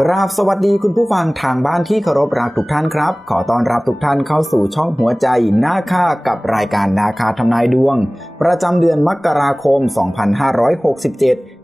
กราบสวัสดีคุณผู้ฟังทางบ้านที่เคารพรักทุกท่านครับ ขอต้อนรับทุกท่านเข้าสู่ช่องหัวใจนาคากับรายการนาคาทำนายดวง ประจำเดือนมกราคม 2567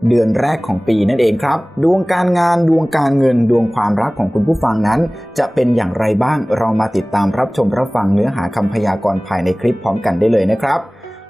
เดือนแรกของปีนั่นเองครับ ดวงการงานดวงการเงินดวงความรักของคุณผู้ฟังนั้น จะเป็นอย่างไรบ้างเรามาติดตามรับชมรับฟังเนื้อหาคำพยากรณ์ภายในคลิปพร้อมกันได้เลยนะครับ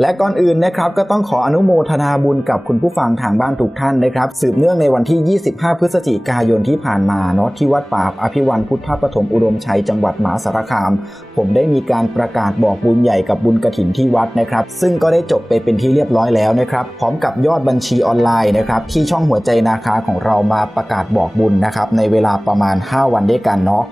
และก่อนอื่นนะครับก็ต้องขออนุโมทนาบุญกับคุณผู้ฟังทางบ้านทุกท่านนะครับ สืบเนื่องในวันที่ 25 พฤศจิกายนที่ผ่านมาเนาะที่วัดป่าอภิวันพุทธปฐมอุดมชัยจังหวัดมหาสารคาม ผมได้มีการประกาศบอกบุญใหญ่กับบุญกระถินที่วัดนะครับ ซึ่งก็ได้จบไปเป็นที่เรียบร้อยแล้วนะครับ พร้อมกับยอดบัญชีออนไลน์นะครับที่ช่องหัวใจนาคาของเรามาประกาศบอกบุญนะครับในเวลาประมาณ 5 วันด้วยกันเนาะ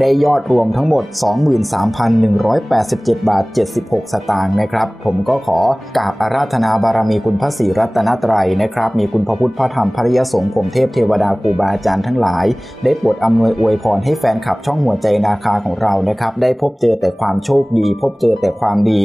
ได้ยอดรวมทั้งหมด 23,187 บาท 76 สตางค์นะครับ ผมก็ขอกราบอาราธนาบารมีคุณพระศรีรัตนตรัยนะครับ มีคุณพระพุทธพระธรรมพระยสงฆ์ผมเทพเทวดาครูบาอาจารย์ทั้งหลาย ได้โปรดอำนวยอวยพรให้แฟนคลับช่องหัวใจนาคาของเรานะครับ ได้พบเจอแต่ความโชคดี พบเจอแต่ความดี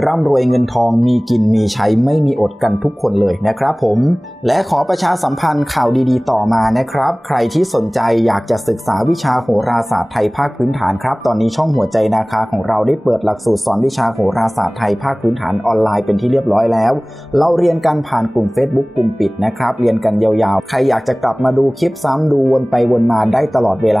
ร่ำรวยเงินทองมีกินมีใช้ไม่มีอดกันทุกคนเลยนะครับผม และขอประชาสัมพันธ์ข่าวดีๆ ต่อมานะครับ ใครที่สนใจอยากจะศึกษาวิชาโหราศาสตร์ไทยภาคพื้นฐานครับ ตอนนี้ช่องหัวใจนาคาของเราได้เปิดหลักสูตรสอนวิชาโหราศาสตร์ไทยภาคพื้นฐานออนไลน์เป็นที่เรียบร้อยแล้ว เราเรียนกันผ่านกลุ่ม Facebook กลุ่มปิดนะครับ เรียนกันยาวๆ ใครอยากจะกลับมาดูคลิปซ้ำดูวนไปวนมาได้ตลอดเวล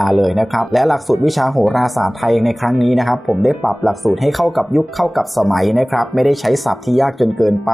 าเลยนะครับ และหลักสูตรวิชาโหราศาสตร์ไทยในครั้งนี้นะครับ ผมได้ปรับหลักสูตรให้เข้ากับยุคเข้ากับสมัยนะครับ ไม่ได้ใช้ศัพท์ที่ยากจนเกินไป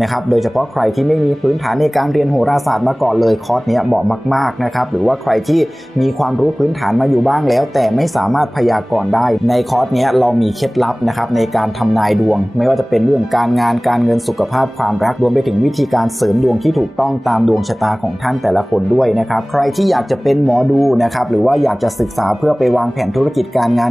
นะครับ โดยเฉพาะใครที่ไม่มีพื้นฐานในการเรียนโหราศาสตร์มาก่อนเลยคอร์สเนี้ยเหมาะมากๆนะครับ หรือว่าใครที่มีความรู้พื้นฐานมาอยู่บ้างแล้ว แต่ไม่สามารถพยากรณ์ได้ ในคอร์สเนี้ยเรามีเคล็ดลับนะครับในการทำนายดวง ไม่ว่าจะเป็นเรื่องการงานการเงินสุขภาพความรักรวมไปถึงวิธีการเสริมดวงที่ถูกต้องตามดวงชะตาของท่านแต่ละคนด้วยนะครับใครที่อยากจะเป็นหมอดูนะครับหรือว่าอยากจะศึกษาเพื่อไปวางแผนธุรกิจการงาน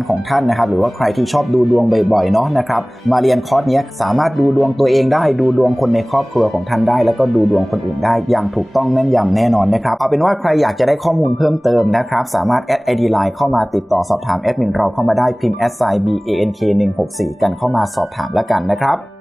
ของท่านนะครับหรือว่าใครที่ชอบดูดวงบ่อยๆเนาะนะครับมาเรียนคอร์สเนี้ยสามารถดูดวงตัวเองได้ดูดวงคนในครอบครัวของท่านได้ แล้วก็ดูดวงคนอื่นได้ อย่างถูกต้องแม่นยำแน่นอนนะครับเอาเป็นว่าใครอยากจะได้ข้อมูลเพิ่มเติมนะครับสามารถแอดไอดีไลน์เข้ามาติดต่อสอบถามแอดมินเราเข้ามาได้พิมพ์แอดไซน์ b a n k 1 6 4กันเข้ามาสอบถามแล้วกันนะครับ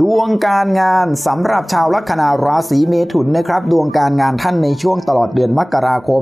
ดวงการงานสำหรับชาวลัคนาราศีเมถุนนะครับ ดวงการงานท่านในช่วงตลอดเดือนมกราคม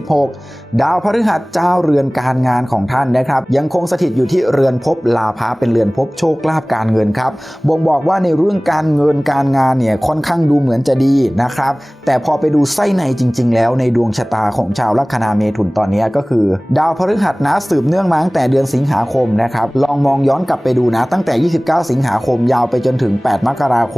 2566 ดาวพฤหัสเจ้าเรือนการงานของท่านนะครับ ยังคงสถิตอยู่ที่เรือนภพลาภะเป็นเรือนภพโชคลาภการเงินครับบ่งบอกว่าในเรื่องการเงินการงานเนี่ยค่อนข้างดูเหมือนจะดีนะครับ แต่พอไปดูไส้ในจริง ๆ แล้วในดวงชะตาของชาวลัคนาเมถุนตอนนี้ก็คือ ดาวพฤหัสนะสืบเนื่องมาตั้งแต่เดือนสิงหาคมนะครับลองมองย้อนกลับไปดูนะตั้งแต่ 29 สิงหาคมยาวไปจนถึง 8 มกราค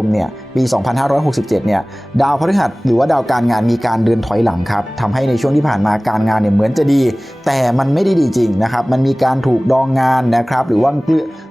มเนี่ย ปี 2567 เนี่ยดาวพฤหัสหรือว่าดาวการงานมีการเดินถอยหลังครับทำให้ในช่วงที่ผ่านมาการงานเนี่ยเหมือนจะดี แต่มันไม่ได้ดีจริงนะครับมันมีการถูกดองงานนะครับหรือว่า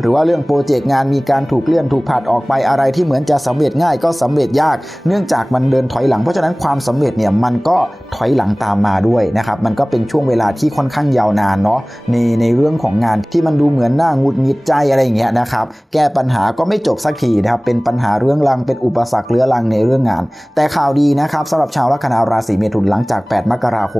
หรือว่าเรื่องโปรเจกต์งานมีการถูกเลื่อนถูกผัดออกไปอะไรที่เหมือนจะสำเร็จง่ายก็สำเร็จยาก เนื่องจากมันเดินถอยหลังเพราะฉะนั้นความสำเร็จเนี่ยมันก็ถอยหลังตามมาด้วยนะครับมันก็เป็นช่วงเวลาที่ค่อนข้างยาวนานเนาะในในเรื่องของงานที่มันดูเหมือนหน้าหงุดหงิดใจอะไรอย่างเงี้ยนะครับแก้ปัญหาก็ไม่จบสักทีนะครับเป็นปัญหาเรื่องรังเป็นอุุปสรรคเรื้อรังในเรื่องงาน แต่ข่าวดีนะครับสำหรับชาวลัคนาราศีเมถุนหลังจาก 8 มกราค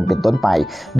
มเป็นต้นไป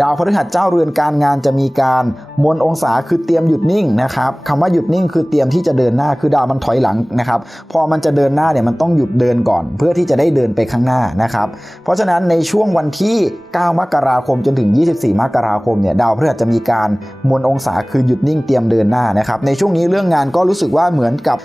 ดาวพฤหัสเจ้าเรือนการงานจะมีการมวนองศาคือเตรียมหยุดนิ่งนะครับคำว่าหยุดนิ่งคือเตรียมที่จะเดินหน้าคือดาวมันถอยหลังนะครับพอมันจะเดินหน้าเนี่ยมันต้องหยุดเดินก่อน เพื่อที่จะได้เดินไปข้างหน้านะครับเพราะฉะนั้นในช่วงวันที่ 9 มกราคมจนถึง 24 มกราคมเนี่ยดาวพฤหัสจะมีการมวนองศาคือหยุดนิ่งเตรียมเดินหน้านะครับในช่วงนี้เรื่องงานก็รู้สึกว่าเหมือนกับ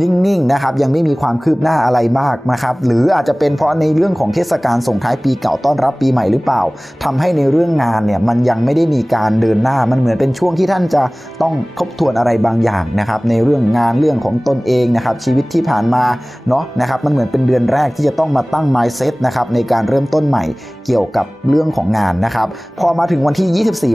นิ่งๆนะครับยังไม่มีความคืบหน้าอะไรมากนะครับหรืออาจจะเป็นเพราะในเรื่องของเทศกาลส่งท้ายปีเก่าต้อนรับปีใหม่หรือเปล่าทำให้ในเรื่องงานเนี่ยมันยังไม่ได้มีการเดินหน้ามันเหมือนเป็นช่วงที่ท่านจะต้องทบทวนอะไรบางอย่างนะครับในเรื่องงานเรื่องของตนเองนะครับชีวิตที่ผ่านมาเนาะนะครับมันเหมือนเป็นเดือนแรกที่จะต้องมาตั้ง mindset นะครับในการเริ่มต้นใหม่ เกี่ยวกับเรื่องของงานนะครับ พอมาถึงวันที่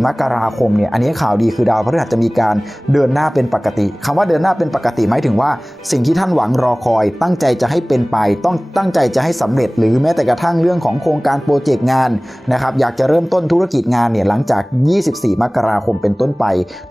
24 มกราคมเนี่ยอันนี้ข่าวดีคือดาวพฤหัสจะมีการเดินหน้าเป็นปกติคำว่าเดินหน้าเป็นปกติหมายถึงว่า สิ่งที่ท่านหวังรอคอย ตั้งใจจะให้เป็นไป ต้องตั้งใจจะให้สำเร็จ หรือแม้แต่กระทั่งเรื่องของโครงการโปรเจกต์งานนะครับอยากจะเริ่มต้นธุรกิจงานเนี่ยหลังจาก 24 มกราคมเป็นต้นไป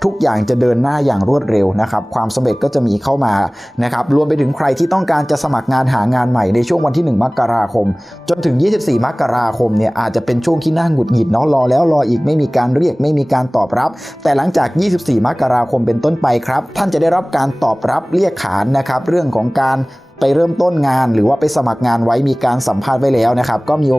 ทุกอย่างจะเดินหน้าอย่างรวดเร็วนะครับความสำเร็จก็จะมีเข้ามานะครับรวมไปถึงใครที่ต้องการจะสมัครงานหางานใหม่ในช่วงวันที่ 1 มกราคม จนถึง 24 มกราคมเนี่ยอาจจะเป็นช่วงที่น่าหงุดหงิดเนาะรอแล้วรออีกไม่มีการเรียกไม่มีการตอบรับ แต่หลังจาก 24 มกราคมเป็นต้นไปครับ ท่านจะได้รับการตอบรับเรียกขานนะครับเรื่องของการ ไปเริ่มต้นงาน หรือว่าไปสมัครงานไว้มีการสัมภาษณ์ไว้แล้วนะครับก็มีโอ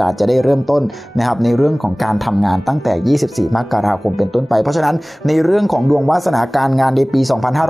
กาสจะได้เริ่มต้นนะครับในเรื่องของการทำงานตั้งแต่ 24 มกราคมเป็นต้นไป เพราะฉะนั้นในเรื่องของดวงวาสนาการงานในปี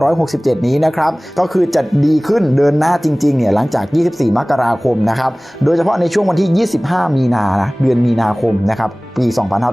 2567 นี้นะครับก็คือจะดีขึ้นเดินหน้าจริงๆเนี่ยหลังจาก 24 มกราคมนะครับโดยเฉพาะในช่วงวันที่ 25 มีนานะเดือนมีนาคมนะครับ ปี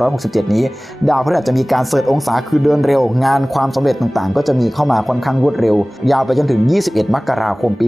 2567 นี้ ดาวพฤหัสจะมีการเสริฐองศาคือเดินเร็ว งานความสำเร็จต่างๆ ก็จะมีเข้ามาค่อนข้างรวดเร็ว ยาวไปจนถึง 21 มกราคมปี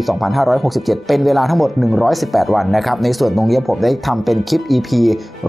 2567 เป็นเวลาทั้งหมด 118 วันนะครับ ในส่วนตรงนี้ผมได้ทำเป็นคลิป EP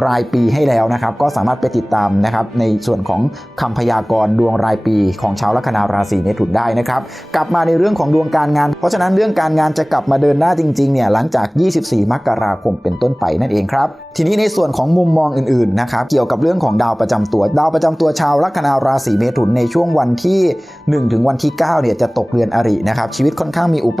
รายปีให้แล้วนะครับ ก็สามารถไปติดตามนะครับในส่วนของคำพยากรณ์ดวงรายปีของชาวลัคนาราศีเมถุนได้นะครับ กลับมาในเรื่องของดวงการงาน เพราะฉะนั้นเรื่องการงานจะกลับมาเดินหน้าจริงๆเนี่ยหลังจาก 24 มกราคมเป็นต้นไปนั่นเองครับ ทีนี้ในส่วนของมุมมองอื่นๆนะครับเกี่ยวกับเรื่องของดาวประจำตัว ดาวประจำตัวชาวลัคนาราศีเมถุนในช่วงวันที่ 1 ถึงวันที่9เนี่ยจะตกเรือนอรินะครับชีวิตค่อนข้างมีอุป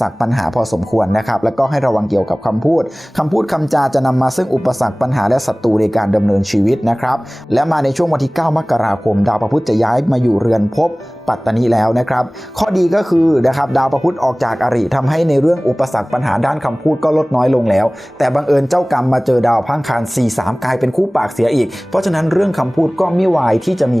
สรรคปัญหาพอสมควรนะครับแล้วก็ให้ระวังเกี่ยวกับคำพูดคำพูดคำจาจะนำมาซึ่งอุปสรรคปัญหาและศัตรูในการดำเนินชีวิตนะครับและมาในช่วงวันที่ 9 มกราคม ดาวประพุธจะย้ายมาอยู่เรือนภพ ปัตตานีแล้วนะครับ ข้อดีก็คือนะครับดาวประพุธออกจากอริทำให้ในเรื่องอุปสรรคปัญหาด้านคำพูดก็ลดน้อยลงแล้ว แต่บังเอิญเจ้ากรรมมาเจอดาวพังคาร 4 3 กลายเป็นคู่ปากเสียอีก เพราะฉะนั้นเรื่องคำพูดก็ไม่วายที่จะมี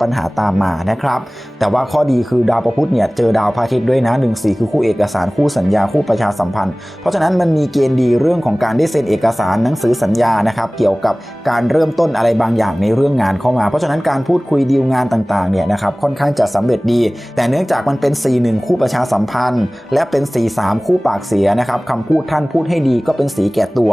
ปัญหาตามมานะครับ แต่ว่าข้อดีคือดาวประพุธเนี่ยเจอดาวพระอาทิตย์ด้วยนะ1 4คือคู่เอกสารคู่สัญญาคู่ประชาสัมพันธ์ เพราะฉะนั้นมันมีเกณฑ์ดีเรื่องของการได้เซ็นเอกสารหนังสือสัญญานะครับเกี่ยวกับการเริ่มต้นอะไรบางอย่างในเรื่องงานเข้ามา เพราะฉะนั้นการพูดคุยดีลงานต่างๆเนี่ยนะครับค่อนข้างจะสำเร็จดีแต่เนื่องจากมันเป็น 4-1 คู่ประชาสัมพันธ์ และเป็น 4-3 คู่ปากเสียนะครับคำพูดท่านพูดให้ดีก็เป็นสีแก่ตัว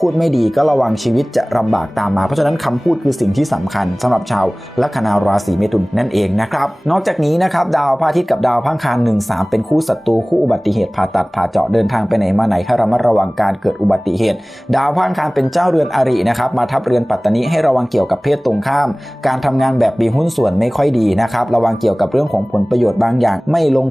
พูดไม่ดีก็ระวังชีวิตจะลำบากตามมา เพราะฉะนั้นคำพูดคือสิ่งที่สำคัญสำหรับชาวลัคนาราศีเมถุนนั่นเองนะครับ นอกจากนี้นะครับดาวพระอาทิตย์กับดาวพังคาร1 3 เป็นคู่ศัตรูคู่อุบัติเหตุผ่าตัดผ่าเจาะเดินทางไปไหนมาไหนให้ระมัดระวังการเกิดอุบัติเหตุ ดาวพังคารเป็นเจ้าเรือนอรินะครับมาทับเรือนปัตตานีให้ระวังเกี่ยวกับเพศตรงข้าม การทำงานแบบมีหุ้นส่วนไม่ค่อยดีนะครับระวังเกี่ยวกับเรื่องของผลประโยชน์บางอย่าง ไม่ลง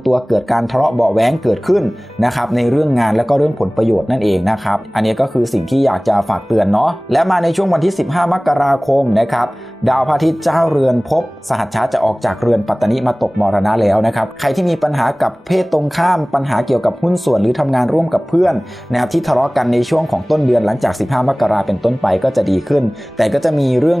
ตัวเกิดการทะเลาะเบาะแว้งเกิดขึ้นนะครับในเรื่องงานและก็เรื่องผลประโยชน์นั่นเองนะครับอันนี้ก็คือสิ่งที่อยากจะฝากเตือนเนาะและมาในช่วงวันที่ 15 มกราคมนะครับดาวพระอาทิตย์เจ้าเรือนภพสหัชชาจะออกจากเรือนปัตตานีมาตกมรณะแล้วนะครับใครที่มีปัญหากับเพศตรงข้ามปัญหาเกี่ยวกับหุ้นส่วนหรือทำงานร่วมกับเพื่อนนะครับที่ทะเลาะกันในช่วงของต้นเดือนหลังจาก 15 มกราเป็นต้นไปก็จะดีขึ้น แต่ก็จะมีเรื่อง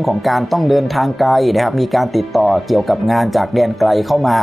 ของการต้องเดินทางไกลนะครับมีการติดต่อเกี่ยวกับงานจากแดนไกลเข้ามา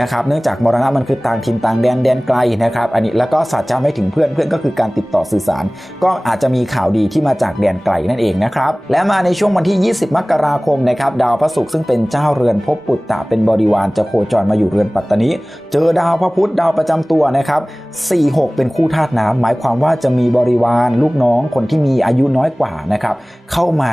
นะครับเนื่องจากมรณะมันคือต่างถิ่นต่างแดนแดนไกลนะครับอันนี้แล้วก็สัจจะไม่ถึงเพื่อนเพื่อนก็คือการติดต่อสื่อสาร ก็อาจจะมีข่าวดีที่มาจากแดนไกลนั่นเองนะครับและมาในช่วงวันที่ 20 มกราคมนะครับดาวพระศุกร์ซึ่งเป็นเจ้าเรือนภพปุตตะเป็นบริวารจะโคจรมาอยู่เรือนปัตตานีเจอดาวพระพุธดาวประจำตัวนะครับ4-6 เป็นคู่ธาตุน้ำหมายความว่าจะมีบริวารลูกน้องคนที่มีอายุน้อยกว่านะครับเข้ามา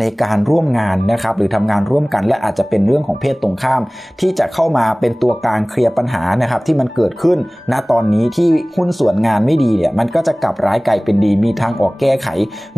ในการร่วมงานนะครับหรือทำงานร่วมกัน และอาจจะเป็นเรื่องของเพศตรงข้าม ที่จะเข้ามาเป็นตัวกางเคลียร์ปัญหานะครับที่มันเกิดขึ้น ณตอนนี้ที่หุ้นส่วนงานไม่ดีเนี่ยมันก็จะกลับร้ายกลายเป็นดี มีทางออกแก้ไข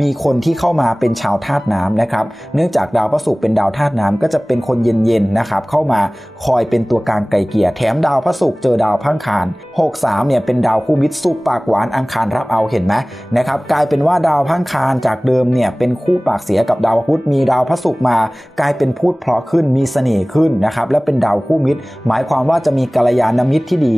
มีคนที่เข้ามาเป็นชาวธาตุน้ำนะครับเนื่องจากดาวพระศุกร์เป็นดาวธาตุน้ำก็จะเป็นคนเย็นๆนะครับเข้ามาคอยเป็นตัวกลางไกลเกลี่ยแถมดาวพระศุกร์เจอดาวพังคาร63เนี่ยเป็นดาวคู่มิตรสุปปากหวานอังคารรับเอาเห็นไหมนะครับกลายเป็นว่าดาวพังคารจากเดิมเนี่ยเป็นคู่ปากเสียกับดาวพุธมีดาวพระศุกร์มากลายเป็นพูดเพราะขึ้นมีเสน่ห์ขึ้นนะครับและเป็นดาวคู่มิตร หมายความว่าจะมีกัลยาณมิตรที่ดี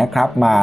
นะครับมา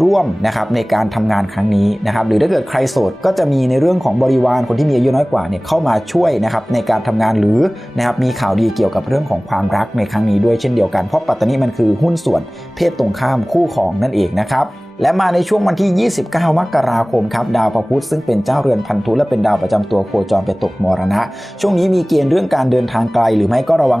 ร่วมนะครับในการทำงานครั้งนี้นะครับหรือถ้าเกิดใครโสดก็จะมีในเรื่องของบริวารคนที่มีอายุน้อยกว่าเนี่ยเข้ามาช่วยนะครับในการทำงานหรือนะครับมีข่าวดีเกี่ยวกับเรื่องของความรักในครั้งนี้ด้วยเช่นเดียวกันเพราะปัตตานีมันคือหุ้นส่วนเพศตรงข้ามคู่ของนั่นเองนะครับ และมาในช่วงวันที่ 29 มกราคมครับดาวพระพุธซึ่งเป็นเจ้าเรือนพันธุและเป็นดาวประจำตัวโคจรไปตกมรณะ ช่วงนี้มีเกณฑ์เรื่องการเดินทางไกล หรือไม่ก็ระวัง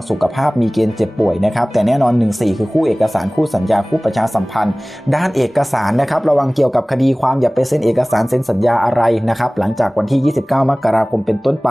สุขภาพมีเกณฑ์เจ็บป่วยนะครับแต่แน่นอน 1-4 คือคู่เอกสารคู่สัญญาคู่ประชาสัมพันธ์ ด้านเอกสารนะครับระวังเกี่ยวกับคดีความอย่าไปเซ็นเอกสารเซ็นสัญญาอะไรนะครับหลังจากวันที่ 29 มกราคมเป็นต้นไป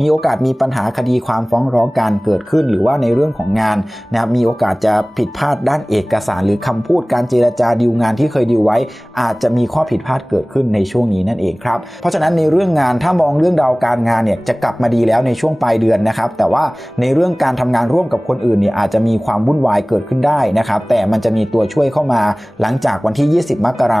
มีโอกาสมีปัญหาคดีความฟ้องร้องการเกิดขึ้น หรือว่าในเรื่องของงานนะครับมีโอกาสจะผิดพลาดด้านเอกสาร หรือคำพูดการเจรจาดีลงานที่เคยดีลไวว้ อาจจะมีข้อผิดพลาดเกิดขึ้นในช่วงนี้นั่นเองครับเพราะฉะนั้นในเรื่องงานถ้ามองเรื่องดาวการงานเนี่ยจะกลับมาดีแล้วในช่วงปลายเดือนนะครับแต่ว่าในเรื่องการทำงานร่วมกับคนอื่นเนี่ยอาจจะมีความวุ่นวายเกิดขึ้นได้นะครับแต่มันจะมีตัวช่วยเข้ามา หลังจากวันที่ 20 มกรา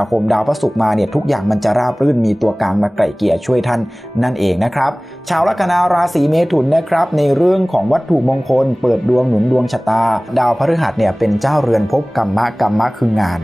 คมดาวพระศุกร์มาเนี่ยทุกอย่างมันจะราบรื่นมีตัวกลางมาไกล่เกลี่ยช่วยท่านนั่นเองนะครับชาวลัคนาราศีเมถุนนะครับในเรื่องของวัตถุมงคล เปิดดวงหนุนดวงชะตา ดาวพฤหัสเนี่ยเป็นเจ้าเรือนภพกรรมะกรรมะคืองาน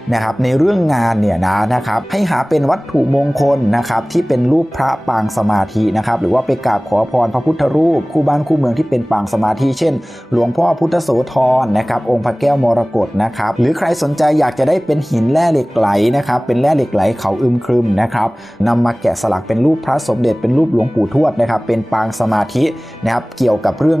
นะครับในเรื่องงานเนี่ยนะนะครับให้หาเป็นวัตถุมงคลนะครับที่เป็นรูปพระปางสมาธินะครับหรือว่าไปกราบขอพรพระพุทธรูป คู่บ้านคู่เมืองที่เป็นปางสมาธิ เช่น หลวงพ่อพุทธโสธรนะครับองค์พระแก้วมรกตนะครับหรือใครสนใจอยากจะได้เป็นหินแร่เหล็กไหลนะครับเป็นแร่เหล็กไหลเขาอึมครึมนะครับนำมาแกะสลักเป็นรูปพระสมเด็จเป็นรูปหลวงปู่ทวดนะครับเป็นปางสมาธินะครับเกี่ยวกับเรื่อง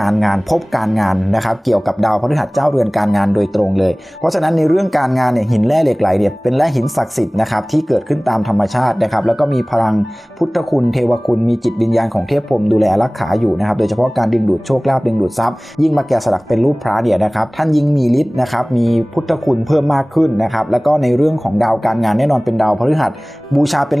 การงานพบการงานนะครับเกี่ยวกับดาวพฤหัสเจ้าเรือนการงานโดยตรงเลย เพราะฉะนั้นในเรื่องการงานเนี่ยหินแร่เหล็กไหลเนี่ยเป็นแร่หินศักดิ์สิทธิ์นะครับที่เกิดขึ้นตามธรรมชาตินะครับแล้วก็มีพลังพุทธคุณเทวคุณมีจิตวิญญาณของเทพพรมดูแลรักษาอยู่นะครับโดยเฉพาะการดึงดูดโชคลาภดึงดูดทรัพย์ยิ่งมาแกะสลักเป็นรูปพระเนี่ยนะครับท่านยิ่งมีฤทธิ์นะครับมีพุทธคุณเพิ่มมากขึ้นนะครับแล้วก็ในเรื่องของดาวการงานแน่นอนเป็นดาวพฤหัส บูชาเป็น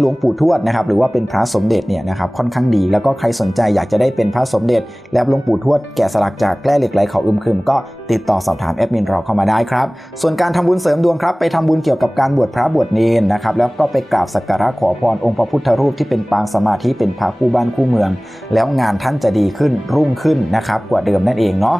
หลวงปู่ทวดนะครับหรือว่าเป็นพระสมเด็จเนี่ยนะครับค่อนข้างดี แล้วก็ใครสนใจอยากจะได้เป็นพระสมเด็จ และหลวงปู่ทวดแกะสลักจากแกล้เหล็กไหลเขาอึมครึมก็ติดต่อสอบถามแอดมินเราเข้ามาได้ครับส่วนการทำบุญเสริมดวงครับไปทำบุญเกี่ยวกับการบวชพระบวชเนนนะครับแล้วก็ไปกราบสักการะขอพรองค์พระพุทธรูปที่เป็นปางสมาธิเป็นพระคู่บ้านคู่เมือง แล้วงานท่านจะดีขึ้นรุ่งขึ้นนะครับกว่าเดิมนั่นเองเนาะ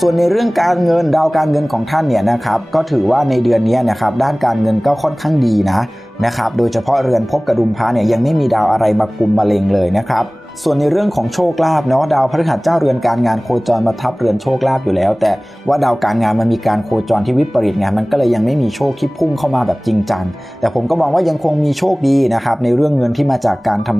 ส่วนในเรื่องการเงินดาวการเงินของท่านเนี่ยนะครับก็ถือว่าในเดือนนี้นะครับด้านการเงินก็ค่อนข้างดีนะ นะครับ โดยเฉพาะเรือนภพกระดุมพระเนี่ยยังไม่มีดาวอะไรมากุมมาเลงเลยนะครับ ส่วนในเรื่องของโชคลาภเนาะดาวพฤหัสเจ้าเรือนการงานโคจรมาทับเรือนโชคลาภอยู่แล้ว แต่ว่าดาวการงานมันมีการโคจรที่วิปริตไงมันก็เลยยังไม่มีโชคที่พุ่งเข้ามาแบบจริงจังแต่ผมก็มองว่ายังคงมีโชคดีนะครับในเรื่องเงินที่มาจากการท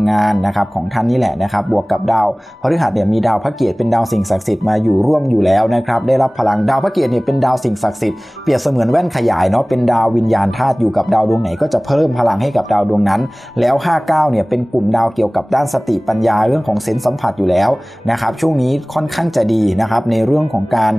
ำงานนะครับของท่านนี่แหละนะครับบวกกับดาวพฤหัสเนี่ยมีดาวพระเกียรติเป็นดาวสิ่งศักดิ์สิทธิ์มาอยู่ร่วมอยู่แล้วนะครับได้รับพลังดาวพระเกียรติเนี่ยเป็นดาวสิ่งศักดิ์สิทธิ์เปรียบเสมือนแว่นขยายเนาะเป็นดาววิญญาณธาตุอยู่กับดาวดวงไหนก็จะเพิ่มพลังให้กับดาวดวงนั้น แล้ว 59 เนี่ยเป็นกลุ่มดาวเกี่ยวกับด้านสติปัญญาเรื่องของเซนส์สัมผัสอยู่แล้วนะครับช่วงนี้ค่อนข้างจะดีนะครับในเรื่องของการ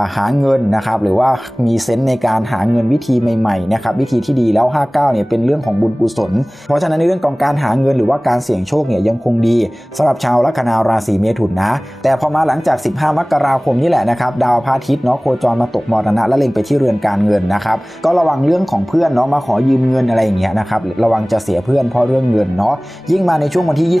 าหาเงินนะครับหรือว่ามีเซนส์ในการหาเงินวิธีใหม่ๆนะครับวิธีที่ดีแล้ว 59 เนี่ยเป็นเรื่องของบุญกุศล เพราะฉะนั้นในเรื่องของการหาเงินหรือว่าการเสี่ยงโชคเนี่ยยังคงดีสำหรับชาวลัคนาราศีเมถุนนะ แต่พอมาหลังจาก 15 มกราคมนี่แหละนะครับดาวพระอาทิตย์เนาะโคจรมาตกมรณะและเล็งไปที่เรือนการเงินนะครับก็ระวังเรื่องของเพื่อนเนาะมาขอยืมเงินอะไรอย่างเงี้ยนะครับระวังจะเสียเพื่อนเพราะเรื่องเงินเนาะยิ่งมาในช่วงวันที่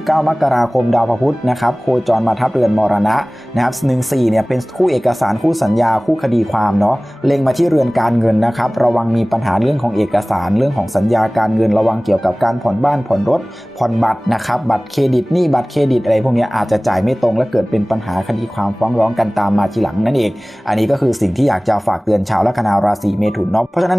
29 มกราคมดาวพระพุธนะครับโคจรมาทับเรือนมรณะนะครับ14เนี่ยเป็นคู่เอกสารคู่สัญญาคู่คดีความเนาะเล็งมาที่เรือนการเงินนะครับระวังมีปัญหาเรื่องของเอกสารเรื่องของสัญญาการเงิน ระวังเกี่ยวกับการผ่อนบ้านผ่อนรถ ผ่อนบัตรนะครับบัตรเครดิตหนี้บัตรเครดิตอะไรพวกนี้อาจจะจ่ายไม่ตรงและเกิดเป็นปัญหาคดีความฟ้องร้องกันตามมาทีหลังนั่นเอง อันนี้ก็คือสิ่งที่อยากจะฝากเตือนชาวลัคนาราศีเมถุนเนาะเพราะฉะนั้น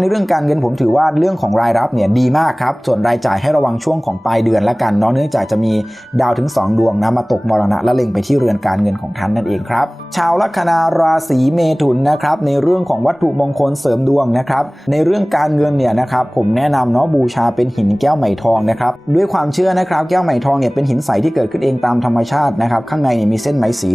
ในเรื่องการเงินผมถือว่าเรื่องของรายรับเนี่ยดีมากครับ ส่วนรายจ่ายให้ระวังช่วงของปลายเดือนละกันเนาะเนื่องจากจะมีดาวถึง 2 ดวงนะมาตกมรณะและเล็งไปที่เรือนการเงินของท่านนั่นเองครับ ชาวลัคนาราศีเมถุนนะครับในเรื่องของวัตถุมงคลเสริมดวงนะครับในเรื่องการเงินเนี่ยนะครับผมแนะนำเนาะบูชาเป็นหินแก้วไหมทองนะครับด้วยความเชื่อนะครับแก้วไหมทองเนี่ยเป็นหินใสที่เกิดขึ้นเองตามธรรมชาตินะครับข้างในเนี่ยมีเส้นไหมสี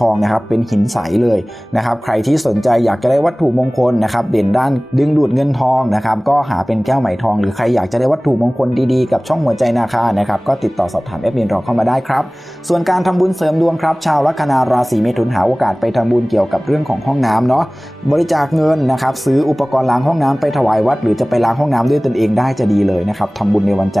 ทองนะครับเป็นหินใสเลยนะครับใครที่สนใจอยากจะได้วัตถุมงคลนะครับเด่นด้านดึงดูดเงินทองนะครับก็หาเป็นแก้วไหมทอง หรือใครอยากจะได้วัตถุมงคลดีๆ กับช่องหัวใจนาคานะครับก็ติดต่อสอบถามแอดมินเราเข้ามาได้ครับ ส่วนการทำบุญเสริมดวงครับ ชาวลัคนาราศีเมถุนหาโอกาสไปทำบุญเกี่ยวกับเรื่องของห้องน้ำเนาะบริจาคเงินนะครับซื้ออุปกรณ์ล้างห้องน้ำไปถวายวัด หรือจะไปล้างห้องน้ำด้วยตนเองได้จะดีเลยนะครับทำบุญในวันจั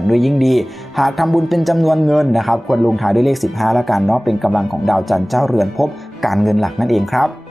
นทร์ด้วยยิ่งดี หากทำบุญเป็นจำนวนเงินนะครับควรลงท้ายด้วยเลข 15 แล้วกันเนาะเป็นกำลังของดาวจันทร์เจ้าเรือนภพการเงินหลักนั่นเองครับ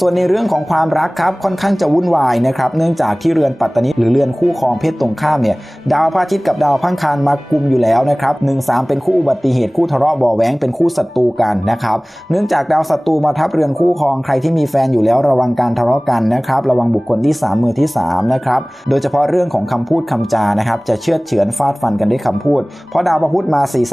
ส่วนในเรื่องของความรักครับค่อนข้างจะวุ่นวายนะครับเนื่องจากที่เรือนปัตตานีหรือเรือนคู่ครองเพศตรงข้ามเนี่ยดาวพระอาทิตย์กับดาวพังคารมากุมอยู่แล้วนะครับหนึ่งสามเป็นคู่อุบัติเหตุคู่ทะเลาะบาะแหวงเป็นคู่ศัตรูกันนะครับเนื่องจากดาวศัตรูมาทับเรือนคู่ครองใครที่มีแฟนอยู่แล้วระวังการทะเลาะกันนะครับระวังบุคคลที่ 3 มือที่3นะครับโดยเฉพาะเรื่องของคำพูดคำจานะครับจะเชื่อเฉือนฟาดฟันกันด้วยคำพูด เพราะดาวพระพุธมา4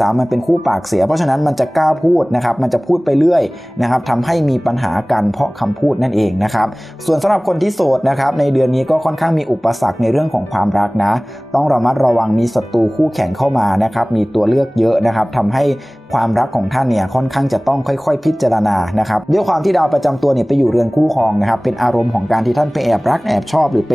3มันเป็นคู่ปากเสีย เพราะฉะนั้นมันจะกล้าพูดนะครับมันจะพูดไปเรื่อยนะครับทำให้มีปัญหากันเพราะคำพูดนั่นเองนะครับส่วนสำหรับคนที่โสดนะครับในเดือนนี้ก็ค่อนข้างมีอุปสรรคในเรื่องของความรักนะ ต้องระมัดระวังมีศัตรูคู่แข่งเข้ามานะครับมีตัวเลือกเยอะนะครับทำให้ความรักของท่านเนี่ยค่อนข้างจะต้องค่อยๆ พิจารณานะครับด้วยความที่ดาวประจำตัวเนี่ยไปอยู่เรือนคู่ครองนะครับเป็นอารมณ์ของการที่ท่านไปแอบรักแอบชอบหรือไป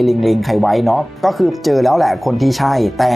เล็งๆใครไว้เนาะก็คือเจอแล้วแหละคนที่ใช่ แต่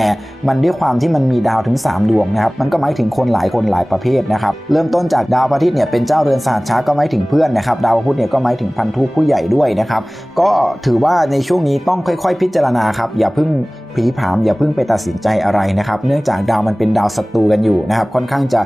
มันด้วยความที่มันมีดาวถึง 3 ดวงนะครับมันก็หมายถึงคนหลายคนหลายประเภทนะครับเริ่มต้นจากดาวพระอาทิตย์เนี่ยเป็นเจ้าเรือนศาสตร์ช้าก็หมายถึงเพื่อนนะครับดาวพุธเนี่ยก็หมายถึงถึงพันธุผู้ใหญ่ด้วยนะครับ ก็ถือว่าในช่วงนี้ต้องค่อยๆ พิจารณาครับ อย่าเพิ่งผีผาม อย่าเพิ่งไปตัดสินใจอะไรนะครับ เนื่องจากดาวมันเป็นดาวศัตรูกันอยู่นะครับ ค่อนข้างจะ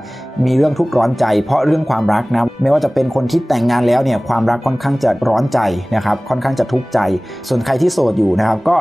มีเรื่องทุกข์ร้อนใจ เพราะเรื่องความรักนะไม่ว่าจะเป็นคนที่แต่งงานแล้วเนี่ยความรักค่อนข้างจะร้อนใจนะครับ ค่อนข้างจะทุกข์ใจ ส่วนใครที่โสดอยู่นะครับ ก็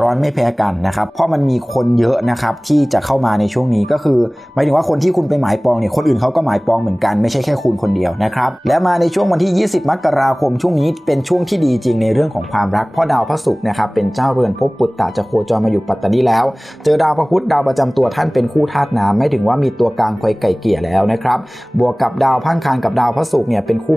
ร้อนไม่แพ้กันนะครับ เพราะมันมีคนเยอะนะครับที่จะเข้ามาในช่วงนี้ก็คือหมายถึงว่าคนที่คุณไปหมายปองเนี่ยคนอื่นเขาก็หมายปองเหมือนกันไม่ใช่แค่คุณคนเดียวนะครับและมาในช่วงวันที่ 20 มกราคมช่วงนี้เป็นช่วงที่ดีจริงในเรื่องของความรักเพราะดาวพระศุกร์นะครับเป็นเจ้าเรือนภพปุตตะจะโคจรมาอยู่ปัตตานีแล้ว เจอดาวพระพุธดาวประจำตัวท่านเป็นคู่ธาตุน้ำไม่ถึงว่ามีตัวกลางคอยไก่เกี่ยแล้วนะครับบวกกับดาวพังคารกับดาวพระศุกร์เนี่ยเป็นคู่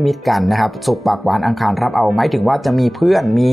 มิตรกันนะครับศุกร์ปากหวานอังคารรับเอาหมายถึงว่าจะมีเพื่อนมี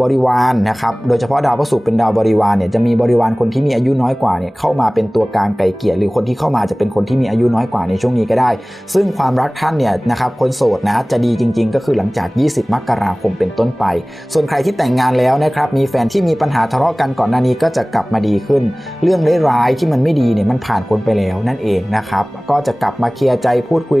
บริวารนะครับโดยเฉพาะดาวพระศุกร์เป็นดาวบริวารเนี่ยจะมีบริวารคนที่มีอายุน้อยกว่าเนี่ยเข้ามาเป็นตัวกลางไก่เกลี่ยหรือคนที่เข้ามาจะเป็นคนที่มีอายุน้อยกว่าในช่วงนี้ก็ได้ ซึ่งความรักท่านเนี่ยนะครับคนโสดนะจะดีจริง ๆ ก็คือหลังจาก 20 มกราคมเป็นต้นไป ส่วนใครที่แต่งงานแล้วนะครับมีแฟนที่มีปัญหาทะเลาะกันก่อนหน้านี้ก็จะกลับมาดีขึ้น เรื่องร้ายๆที่มันไม่ดีเนี่ยมันผ่านพ้นไปแล้วนั่นเองนะครับก็จะกลับมาเคลียร์ใจพูดคุย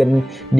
กัน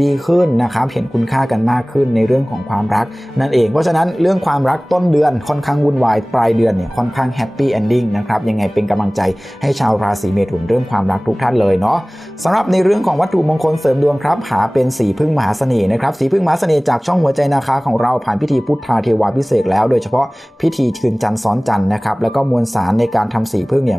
ดีขึ้นนะครับเห็นคุณค่ากันมากขึ้นในเรื่องของความรักนั่นเอง เพราะฉะนั้นเรื่องความรักต้นเดือนค่อนข้างวุ่นวายปลายเดือนเนี่ยค่อนข้างแฮปปี้เอนดิ้งนะครับยังไงเป็นกำลังใจให้ชาวราศีเมถุนเรื่องความรักทุกท่านเลยเนาะสำหรับในเรื่องของวัตถุมงคลเสริมดวงครับหาเป็นสีพึ่งมหาเสน่ห์นะครับสีพึ่งมหาเสน่ห์จากช่องหัวใจนาคาของเราผ่านพิธีพุทธาเทวาพิเศษแล้ว โดยเฉพาะพิธีคืนจันทร์ซ้อนจันทร์นะครับแล้วก็มวลสารในการทำสีพึ่งเนี่ย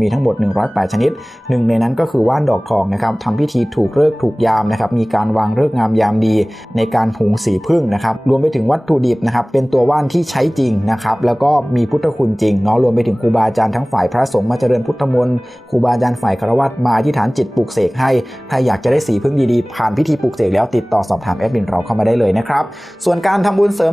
มีทั้งหมด 108 ชนิดหนึ่งในนั้นก็คือว่านดอกทองนะครับทำพิธีถูกเลิกถูกยามนะครับมีการวางเลิกงามยามดีในการหุงสีพึ่งนะครับรวมไปถึงวัตถุดิบนะครับเป็นตัวว่านที่ใช้จริงนะครับแล้วก็มีพุทธคุณจริงเนาะรวมไปถึงครูบาอาจารย์ทั้งฝ่ายพระสงฆ์มาเจริญพุทธมนต์ครูบาอาจารย์ฝ่ายคารวะมาอธิษฐานจิตปลูกเสกให้ถ้าอยากจะได้สีพึ่งดีๆผ่านพิธีปลูกเสกแล้วติดต่อสอบถามแอดมินเราเข้ามาได้เลยนะครับส่วนการทำบุญเสริม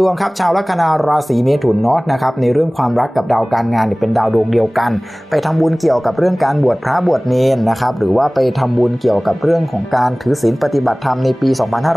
ดวงครับชาวลัคนาราศีเมถุนเนาะนะครับในเรื่องความรักกับดาวการงานเนี่ยเป็นดาวดวงเดียวกัน ไปทำบุญเกี่ยวกับเรื่องการบวชพระบวชเนนนะครับหรือว่าไปทำบุญเกี่ยวกับเรื่องของการถือศีลปฏิบัติธรรมในปี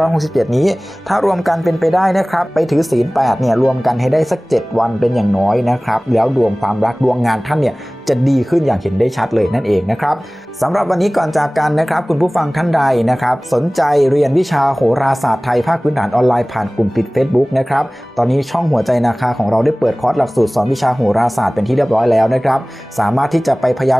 2567 นี้ ถ้ารวมกันเป็นไปได้นะครับไปถือศีล8เนี่ยรวมกันให้ได้สัก 7 วันเป็นอย่างน้อยนะครับแล้วดวงความรักดวงงานท่านเนี่ย จะดีขึ้นอย่างเห็นได้ชัดเลยนั่นเองนะครับสำหรับวันนี้ก่อนจากกันนะครับ คุณผู้ฟังท่านใดนะครับ สนใจเรียนวิชาโหราศาสตร์ไทยภาคพื้นฐานออนไลน์ผ่านกลุ่มปิด Facebook นะครับตอนนี้ช่องหัวใจนาคาของเราได้เปิดคอร์สหลักสูตรสอนวิชาโหราศาสตร์เป็นที่เรียบร้อยแล้วนะครับสามารถที่จะไปพยา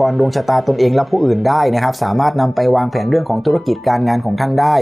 กรณ์ดวงชะตาตนเองและผู้อื่นได้นะครับ สามารถนำไปวางแผนเรื่องของธุรกิจการงานของท่านได้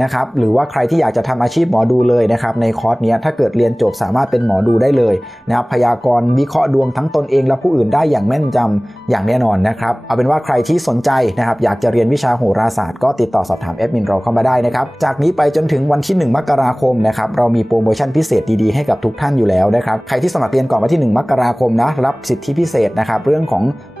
นะครับหรือว่าใครที่อยากจะทำอาชีพหมอดูเลยนะครับในคอร์สนี้ถ้าเกิดเรียนจบสามารถเป็นหมอดูได้เลยนะครับพยากรณ์วิเคราะห์ดวงทั้งตนเองและผู้อื่นได้อย่างแม่นยำอย่างแน่นอนนะครับ เอาเป็นว่าใครที่สนใจนะครับอยากจะเรียนวิชาโหราศาสตร์ก็ติดต่อสอบถามแอดมินเราเข้ามาได้นะครับจากนี้ไปจนถึงวันที่ 1 มกราคมนะครับเรามีโปรโมชั่นพิเศษดีๆให้กับทุกท่านอยู่แล้วนะครับใครที่สมัครเรียนก่อนวันที่ 1 มกราคมนะรับสิทธิพิเศษนะครับเรื่องของโ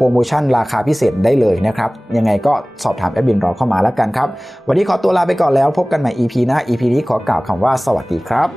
ปรโมชั่นราคาพิเศษได้เลยนะครับยังไงก็สอบถามแอดมินเราเข้ามาแล้วกันครับวันนี้ขอตัวลาไปก่อนแล้วพบกันใหม่ EP หน้า EP นี้ขอกล่าวคำว่าสวัสดีครับ